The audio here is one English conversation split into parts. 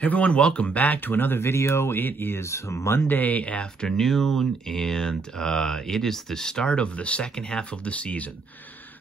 Everyone, welcome back to another video. It is Monday afternoon, and uh, it is the start of the second half of the season.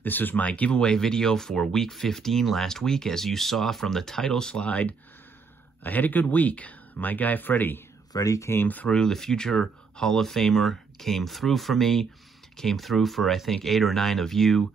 This is my giveaway video for week 15 last week. As you saw from the title slide, I had a good week. My guy, Freddie. Freddie came through. The future Hall of Famer came through for me. Came through for, I think, eight or nine of you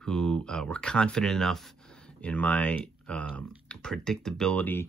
who uh, were confident enough in my um, predictability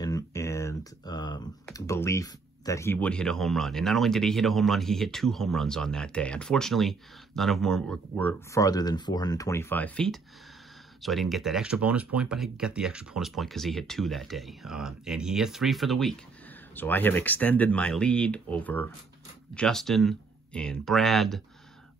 and and um, belief that he would hit a home run. And not only did he hit a home run, he hit two home runs on that day. Unfortunately, none of them were, were, farther than 425 feet. So I didn't get that extra bonus point, but I got the extra bonus point because he hit two that day. Uh, and he hit three for the week. So I have extended my lead over Justin and Brad.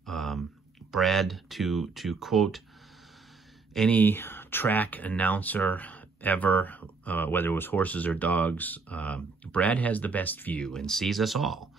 Um, Brad, to, to quote any track announcer ever, uh, whether it was horses or dogs, um, Brad has the best view and sees us all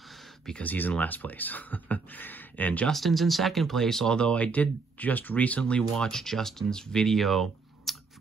because he's in last place. and Justin's in second place, although I did just recently watch Justin's video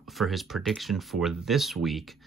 for his prediction for this week.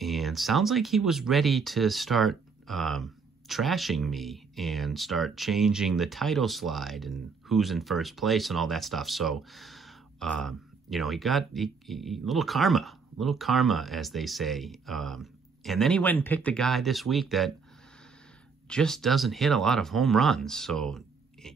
And sounds like he was ready to start um, trashing me and start changing the title slide and who's in first place and all that stuff. So, um, you know, he got he, little karma little karma, as they say. Um, and then he went and picked a guy this week that just doesn't hit a lot of home runs. So,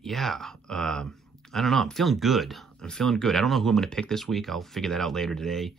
yeah, um, I don't know. I'm feeling good. I'm feeling good. I don't know who I'm going to pick this week. I'll figure that out later today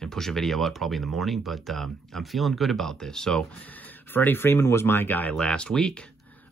and push a video out probably in the morning. But um, I'm feeling good about this. So, Freddie Freeman was my guy last week.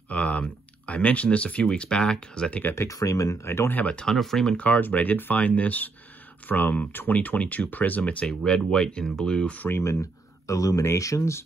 Um, I mentioned this a few weeks back because I think I picked Freeman. I don't have a ton of Freeman cards, but I did find this from 2022 Prizm. It's a red, white, and blue Freeman Illuminations,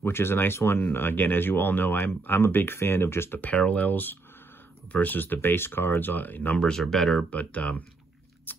which is a nice one. Again, as you all know, I'm, I'm a big fan of just the parallels versus the base cards. Uh, numbers are better, but um,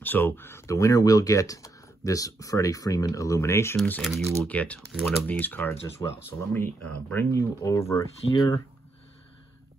so the winner will get this Freddie Freeman Illuminations, and you will get one of these cards as well. So let me uh, bring you over here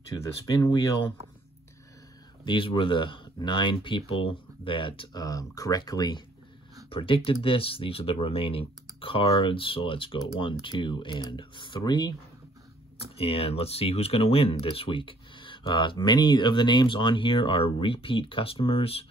to the spin wheel. These were the nine people that um, correctly predicted this. These are the remaining cards. So let's go one, two, and three. And let's see who's going to win this week. Uh, many of the names on here are repeat customers.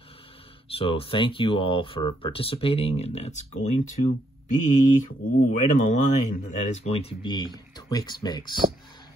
So thank you all for participating. And that's going to be, ooh, right on the line, that is going to be Twix Mix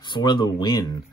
for the win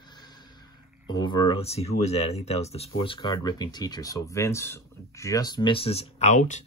over, let's see, who was that? I think that was the sports card ripping teacher. So Vince just misses out.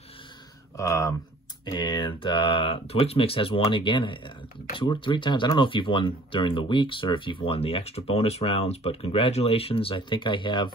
Um, and uh, Twix Mix has won again uh, two or three times. I don't know if you've won during the weeks or if you've won the extra bonus rounds, but congratulations. I think I have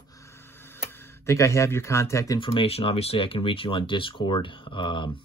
think I have your contact information. Obviously, I can reach you on Discord. Um,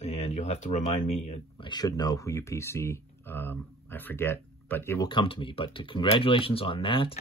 and you'll have to remind me. I should know who you PC. Um, I forget, but it will come to me. But to, congratulations on that.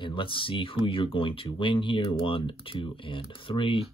And let's see who you're going to win here. One, two, and three.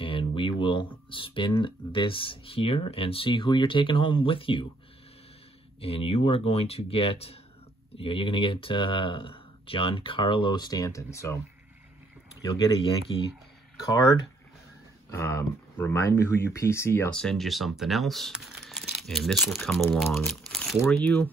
And we will spin this here and see who you're taking home with you. And you are going to get, you're going to get uh, Carlo Stanton. So you'll get a Yankee card. Um, remind me who you PC. I'll send you something else. And this will come along for you.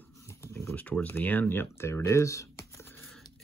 It goes towards the end. Yep, there it is.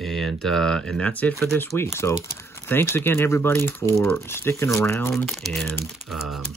And, uh, and that's it for this week. So thanks again, everybody, for sticking around and um,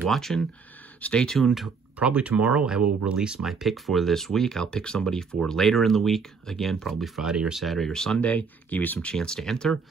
watching. Stay tuned. Probably tomorrow, I will release my pick for this week. I'll pick somebody for later in the week. Again, probably Friday or Saturday or Sunday. Give you some chance to enter.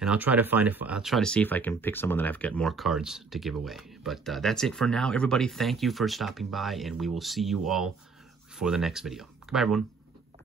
And I'll try to find if I'll try to see if I can pick someone that I've got more cards to give away. But uh, that's it for now, everybody. Thank you for stopping by, and we will see you all for the next video. Goodbye, everyone.